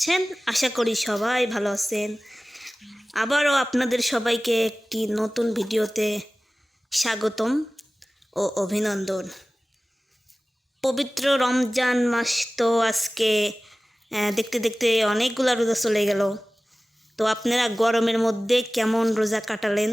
আছেন আশা করি সবাই ভালো আছেন। আবারও আপনাদের সবাইকে একটি নতুন ভিডিওতে স্বাগতম ও অভিনন্দন। পবিত্র রমজান মাস তো আজকে দেখতে দেখতে অনেকগুলো রোজা চলে গেল। তো আপনারা গরমের মধ্যে কেমন রোজা কাটালেন?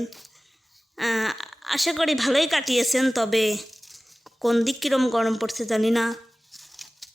আশা করি ভালোই কাটিয়েছেন, তবে কোন দিক কীরম গরম পড়ছে জানি না।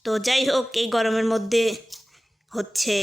তো যাই হোক, এই গরমের মধ্যে হচ্ছে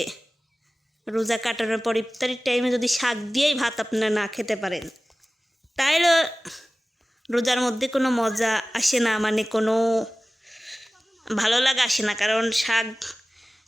রোজা কাটানোর পর ইফতারির টাইমে যদি শাক দিয়েই ভাত আপনারা না খেতে পারেন তাহলে রোজার মধ্যে কোনো মজা আসে না মানে কোনো ভালো লাগা আসে না। কারণ শাক,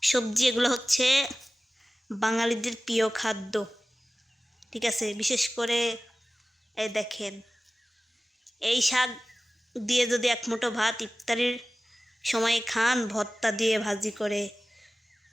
সবজি এগুলো হচ্ছে বাঙালিদের প্রিয় খাদ্য, ঠিক আছে? বিশেষ করে এই দেখেন, এই শাক দিয়ে যদি এক মুঠো ভাত ইফতারির সময়ে খান, ভর্তা দিয়ে ভাজি করে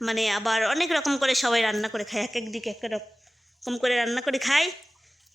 মানে আবার অনেক রকম করে সবাই রান্না করে খায় এক এক দিকে এক রকম করে রান্না করে খায়।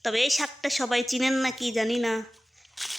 তবে এই শাকটা সবাই চিনেন না কি জানি না।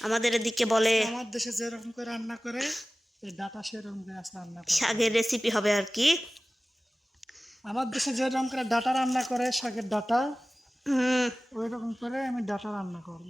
আমাদের এদিকে বলে আমার দেশে যেরকম করে রান্না করে ডাটা সেরকম করে রান্না করে। শাকের রেসিপি হবে আর কি। আমার দেশে যেরকম করে ডাটা রান্না করে শাকের ডাটা ওই রকম করে আমি ডাটা রান্না করব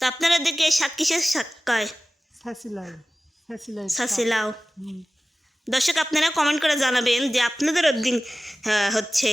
তো আপনারা দিকে শাক কিসের শাক কয়? ফ্যাসিলাই ফ্যাসিলাই সাসিলাও হুম। দর্শক, আপনারা কমেন্ট করে জানাবেন যে আপনাদের দিন হচ্ছে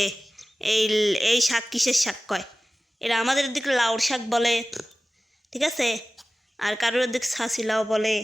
এই এই শাক কিসের শাক কয়? এরা আমাদের দিকে লাউর শাক বলে, ঠিক আছে? আর কারোর দিক ছাসি লাউ বলে,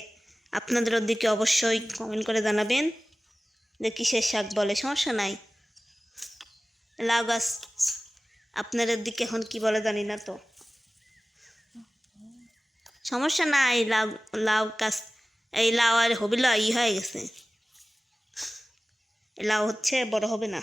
আপনাদের দিকে অবশ্যই কমেন্ট করে জানাবেন যে কিসের শাক বলে, সমস্যা নাই। লাউ গাছ আপনাদের দিকে এখন কি বলে জানি না তো। সমস্যা নাই, লাউ লাউ গাছ, এই লাউ আর হবিলা ই হয়ে গেছে। লাউ হচ্ছে বড় হবে না।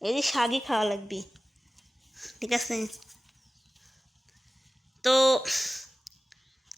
এই যে শাকই খাওয়া লাগবে। ঠিক আছে? তো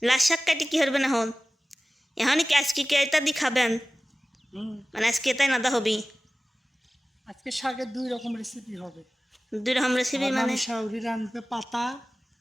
লাল শাক কাটি কি হবে না হন এখনই কি আজকে কি এটা দি খাবেন? মানে আজকে এটাই নাদা হবি? আজকে শাকের দুই রকম রেসিপি হবে। দুই রকম রেসিপি মানে? শাউরি রান্নবে পাতা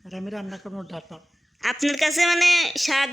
আর আমি রান্না করব ডাটা। আপনার কাছে মানে শাক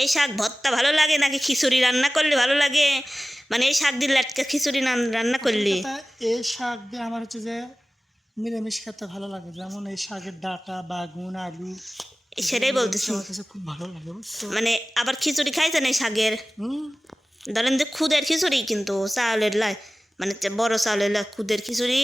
এই শাক ভর্তা ভালো লাগে নাকি খিচুড়ি রান্না করলে ভালো লাগে? মানে এই শাক দিয়ে লাটকা খিচুড়ি রান্না করলে। এই শাক দিয়ে আমার হচ্ছে যে নিরামিষ খেতে ভালো লাগে। যেমন এই শাকের ডাটা বাগুন আলু সেটাই বলতেছি। খুব ভালো লাগে মানে আবার খিচুড়ি খাইছেন এই শাকের? ধরেন যে খুদের খিচুড়ি কিন্তু চাউলের লাই মানে বড় চাউলের লাই খুদের খিচুড়ি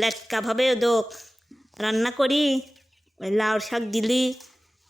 লেটকাভাবে দোক রান্না করি ওই লাউ শাক দিলি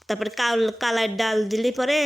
তারপরে কাল কালার ডাল দিলি পরে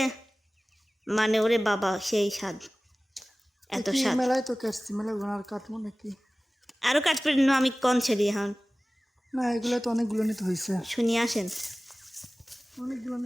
মানে ওরে বাবা সেই স্বাদ। এত স্বাদ। মেলায় তো কাটছি মেলা ঘোড়ার কাটবো নাকি? আরও কাটবে না আমি কন ছেড়ি এখন। না এগুলো তো অনেকগুলো নিতে হয়েছে শুনি আসেন। অনেকগুলো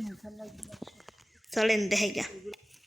চলেন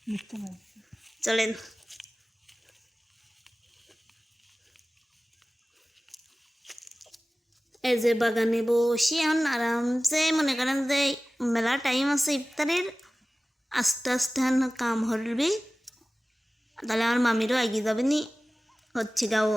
মিথ্যে না। চলেন। এই যে বাগানে বসে এখন আরামসে মনে করেন যে মেলা টাইম আছে ইফতারের। আস্তে আস্তে এখন কাম হরবি তাহলে আমার মামিরও এগিয়ে যাবে নি। হচ্ছে গাও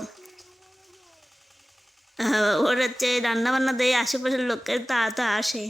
ওর হচ্ছে রান্না বান্না দেয় আশেপাশের লোকের তা তো আসে।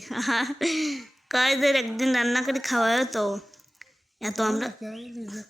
কয় যে একদিন রান্না করে খাওয়ায় তো। এত আমরা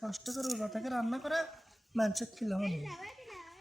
কষ্ট করে রান্না করে মাংস খেলে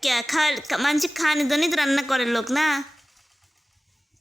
কে খা মানুষ তো রান্না করে লোক না?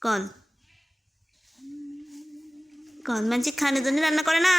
কন। কন মানুষ জন্য রান্না করে না?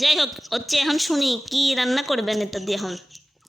যাই হোক হচ্ছে এখন শুনি কি রান্না করবেন এটা দিয়ে এখন?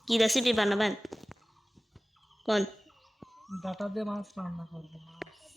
কি রেসিপি বানাবেন? কন? ডাটা দিয়ে মাছ রান্না করব।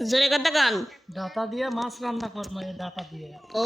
জোরে কথা কন। ডাটা দিয়ে মাছ রান্না করব এই ডাটা দিয়ে। ও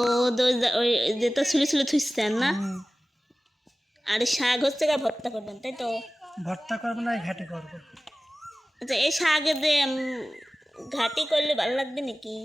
ওই যেটা ছুলি ছুলি থুইছেন না। আর শাক হচ্ছে গা ভর্তা করবেন তাই তো? ভর্তা করব না ঘাটে করব। আচ্ছা এই শাকে দিয়ে ঘাটি করলে ভালো লাগবে নাকি?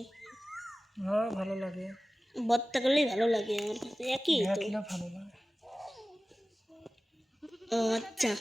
হ্যাঁ ভালো লাগে। ভর্তা করলেই ভালো লাগে আমার কাছে একই তো। ভালো লাগে। ও আচ্ছা।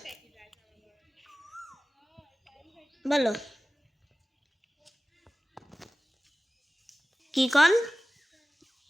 বলো। কি কন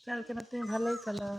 কালকে না তুমি ভালোই কলা।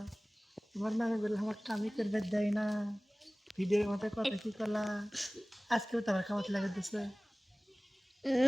তোমার নামে বললাম আমারটা আমি করবে দেয় না। ভিডিওর মধ্যে কত কি কলা। আজকেও তোমার খাওয়াতে লাগে দিছে।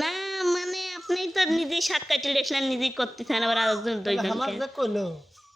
না মানে আপনি তো নিজেই শাক কাটিয়ে রেখলেন নিজেই করতেছেন আবার আরেকজন দুইজনকে কইলো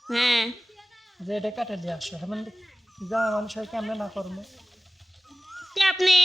হ্যাঁ। যে এটা কাটে দিয়ে আসো আমি যা মানুষের কেমনে না করব? আপনি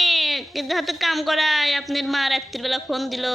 কিন্তু কাম করায় আপনার মা রাত্রিবেলা ফোন দিল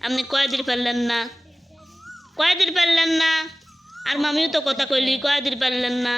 আপনি কয়দিন পারলেন না? কয়দিন পারলেন না? আর মামিও তো কথা কইলি কয়দিন পারলেন না?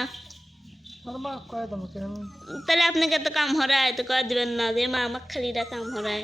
তাহলে আপনাকে তো কাম হরায় তো কয় দিবেন না যে মা আমার খালিটা কাম হরায়।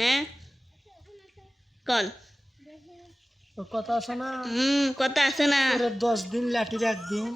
হ্যাঁ? কন তো কথা আছে না? হুম কথা আছে না। দশ দিন লাঠির একদিন।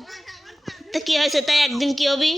তা কি হয়েছে? তাই একদিন কি হবি?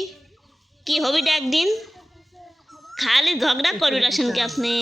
কি হবি একদিন? খালি ঝগড়া করবি রাসন কি আপনি?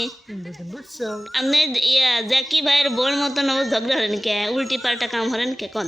আপনি ইয়া জ্যাকি ভাইয়ের বোর মতন ও ঝগড়া হলেন কে? উল্টি পাল্টা কাম হলেন কে? কন।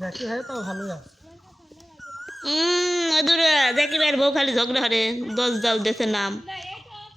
যাকে তাও ভালোই আছে। উম জ্যাকি ভাইয়ের বউ খালি ঝগড়া হরে দশ দাও দেশের নাম।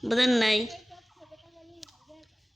বুঝেন নাই?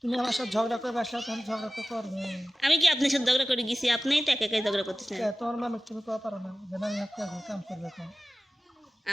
তুমি আমার সাথে ঝগড়া করে বাসা তখন ঝগড়া তো করবে। আমি কি আপনার সাথে ঝগড়া করে গেছি? আপনিই তো একা একাই ঝগড়া করতেছেন। তোমার মামিক তুমি কওয়া পারো না যেন আমি একটা কাম করবে তো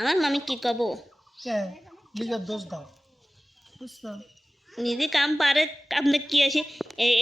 আমার মামি কি কব? কে নিজের দোষ দাও। বুঝছ? নিজে কাম পারে আপনি কি আসি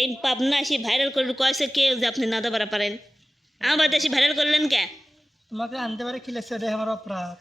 এই পাবনা আসি ভাইরাল করলে কয়েছে কে যে আপনি না দেবার পারেন? আমার আসি ভাইরাল করলেন কে? তোমাকে আনতে পারে খিলেছে এটা আমার অপরাধ।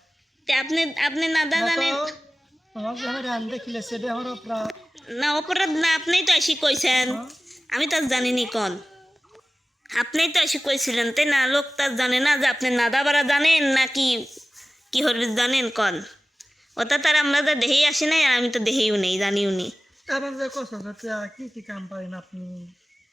তে আপনি আপনি নাদা জানেন না, অপরাধ না, আপনিই তো আসি কইছেন। আমি তো জানিনি কোন। আপনিই তো আসি কইছিলেন, তাই না? লোক তার জানে না যে আপনি নাদা বাড়া জানেন না কি হরবি জানেন কন? ওটা তার আমরা তো দেহেই আসি নাই, আর আমি তো দেহেও নেই, জানিও নি আপনি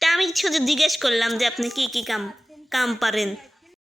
তা আমি শুধু জিজ্ঞেস করলাম যে আপনি কি কি কাম কাম পারেন।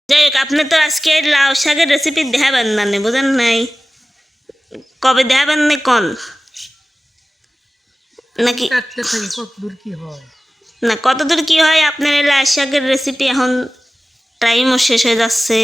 যাই হোক, আপনি তো আজকে লাউ শাকের রেসিপি দেখাবেন নে, বুঝেন নাই? কবে দেখাবেন না কন নাকি থাকি কত দূর কি হয়? না কতদূর কি হয়? আপনার এই লাউ শাকের রেসিপি এখন টাইমও শেষ হয়ে যাচ্ছে।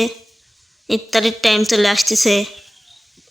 ইফতারির টাইম চলে আসতেছে।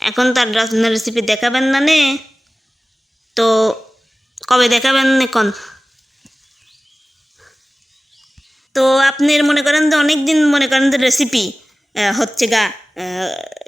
এখন তার রান্নার রেসিপি দেখাবেন না নে? তো কবে দেখাবেন না কন তো আপনি মনে করেন যে অনেক দিন মনে করেন যে রেসিপি হচ্ছে গা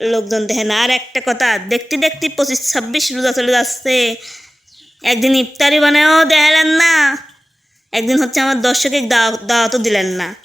লোকজন দেখে না আর একটা কথা দেখতে দেখতে পঁচিশ ছাব্বিশ রোজা চলে যাচ্ছে। একদিন ইফতারি বানায়ও দেখালেন না একদিন হচ্ছে আমার দর্শকে দাওয়া- দাওয়াতও দিলেন না।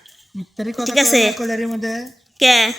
ঠিক আছে। কে?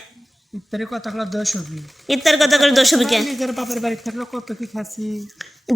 দোষ হবি। ইফতার কথা করে দোষ হবে কে? নিজের বাপের বাড়ি থাকলে কত কি খাচ্ছি?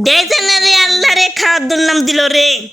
দেখছেন রে আল্লাহ রে খাদ্যর নাম দিল রে।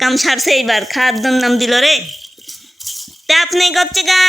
কাম সারছে এইবার খাদ্যর নাম দিল রে। তা আপনি করছে গা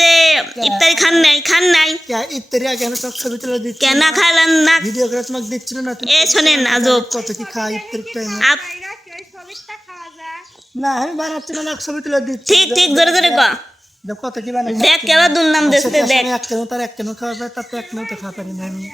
যে ইফতারি খান নাই খান নাই। তুলে দিচ্ছি কেন খালান না? ভিডিও করে তোমাকে দিচ্ছিল না তুমি এ শোনেন আজব। কত কি খাই ইত্যাদি টাইমে আপ না আমি বানাচ্ছি না তুলে দিচ্ছি। ঠিক ঠিক ধরে ধরে ক। যে কত কি বানাই দেখ কেবা দুর্নাম দেখতে দেখ। এক কেন তার এক কেন খাওয়া যায় তার তো এক কেন তো খাওয়া পারি না আমি।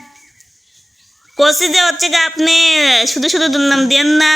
যে হচ্ছে গা আপনি শুধু শুধু দুর্নাম দেন না।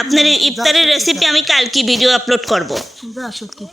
আপনার ইফতারের রেসিপি আমি কালকে ভিডিও আপলোড করব। যা সত্যি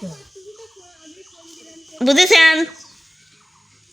বুঝেছেন?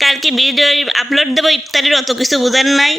কালকে ভিডিও আপলোড দেবো ইফতারির অত কিছু বোঝার নাই।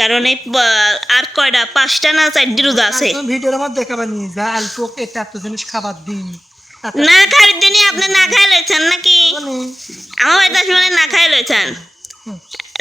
কারণ এই আর কয়টা? পাঁচটা না চারটি রোজা আছে? ভিডিওর মধ্যে দেখাবা যা অল্প এটা এত জিনিস খাবার দিন। না খাওয়ার দিনই আপনি না খাই লইছেন নাকি? আমার বাড়িতে আসলে মানে না খাই লইছেন?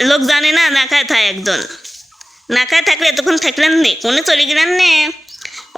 লোক জানে না না খায় থাকে একজন। না খায় থাকলে এতক্ষণ থাকলেন নে কোনে চলে গেলেন নে।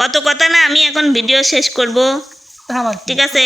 অত কথা না আমি এখন ভিডিও শেষ করব? ঠিক আছে।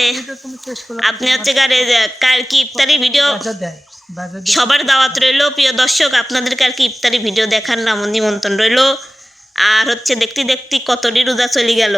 করো। আপনি হচ্ছে গাড়ি কালকে ইফতারি ভিডিও সবার দাওয়াত রইল। প্রিয় দর্শক আপনাদের কালকে ইফতারি ভিডিও দেখার নাম নিমন্ত্রণ রইল। আর হচ্ছে দেখতে দেখতে কতটি রোজা চলে গেল।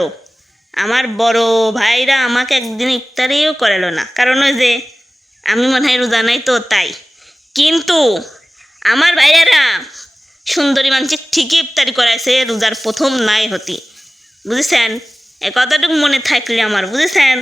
আমার বড় ভাইরা আমাকে একদিন ইফতারিও করালো না। কারণ ওই যে আমি মনে হয় রোজা নাই তো তাই। কিন্তু আমার ভাইয়ারা সুন্দরী মানসিক ঠিকই ইফতারি করাইছে রোজার প্রথম নাই হতি। বুঝেছেন? এ কথাটুকু মনে থাকলে আমার বুঝেছেন?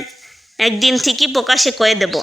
একদিন ঠিকই প্রকাশে কয়ে দেব।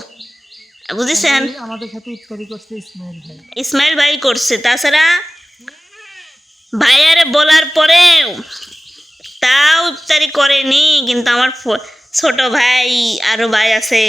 বুঝেছেন? আমাদের সাথে ইফতারি করছে ইসমাইল ভাই। ইসমাইল ভাই করছে তাছাড়া ভাইয়ারে বলার পরেও তাও ইফতারি করেনি কিন্তু আমার ছোট ভাই আরও ভাই আছে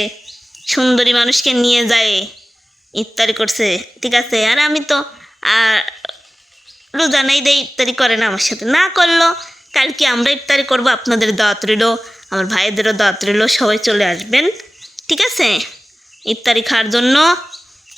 সুন্দরী মানুষকে নিয়ে যায় ইফতারি করছে ঠিক আছে? আর আমি তো আর রোজা নেই দেয় ইফতারি করে না আমার সাথে। না করল কালকে আমরা ইফতারি করব আপনাদের দাওয়াত রইল আমার ভাইদেরও দাওয়াত রইল সবাই চলে আসবেন ঠিক আছে? ইফতারি খাওয়ার জন্য।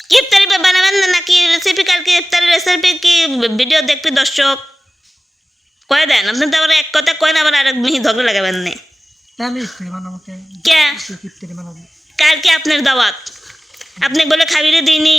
কি ইফতারি বানাবেন না নাকি রেসিপি কালকে ইফতারি রেসিপি কি ভিডিও দেখবি দর্শক? কয়ে দেন আপনি তো আবার এক কথা কয় না আবার আর এক মিহি ঝগড়া লাগাবেন না। কালকে আপনার দাওয়াত। আপনি বলে খাবিরে দিইনি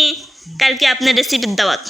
কালকে আপনার রেসিপির দাওয়াত।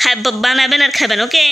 খাই বানাবেন আর খাবেন ওকে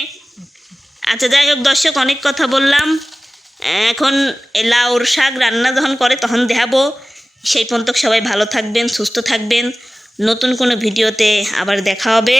আচ্ছা যাই হোক, দর্শক, অনেক কথা বললাম। এখন লাউর শাক রান্না যখন করে, তখন দেখাবো। সেই পর্যন্ত সবাই ভালো থাকবেন, সুস্থ থাকবেন। নতুন কোনো ভিডিওতে আবার দেখা হবে।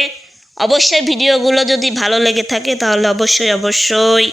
অবশ্যই ভিডিওগুলো যদি ভালো লেগে থাকে, তাহলে অবশ্যই অবশ্যই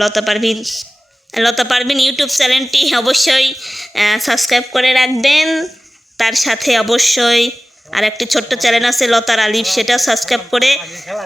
লতা পারভিন লতা পারভিন ইউটিউব চ্যানেলটি অবশ্যই সাবস্ক্রাইব করে রাখবেন। তার সাথে অবশ্যই আর একটি ছোট্ট চ্যানেল আছে, লতার আলিফ, সেটাও সাবস্ক্রাইব করে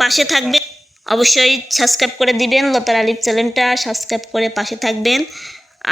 পাশে থাকবেন। অবশ্যই সাবস্ক্রাইব করে দিবেন। লতার আলিফ চ্যানেলটা সাবস্ক্রাইব করে পাশে থাকবেন।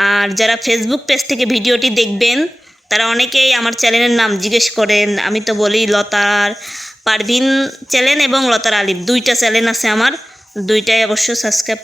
আর যারা ফেসবুক পেজ থেকে ভিডিওটি দেখবেন, তারা অনেকেই আমার চ্যানেলের নাম জিজ্ঞেস করেন। আমি তো বলি লতার পারভিন চ্যানেল এবং লতার আলিফ। দুইটা চ্যানেল আছে আমার। দুইটাই অবশ্যই সাবস্ক্রাইব